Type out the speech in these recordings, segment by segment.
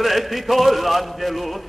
recitò l'angelus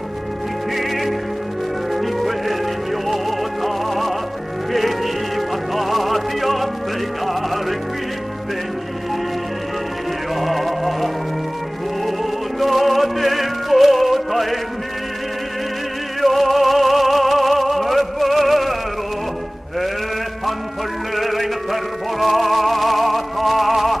innamorata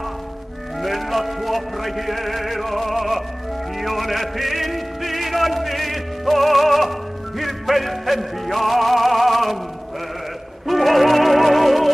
nella tua preghiera io ne finsi non visto il bel sembiante. Fuori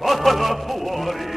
ah fuori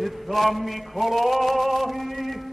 e dammi colori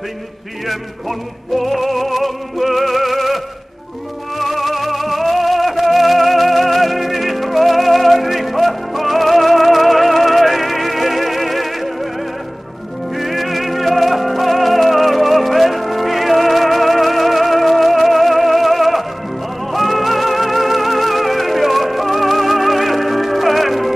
sentiem con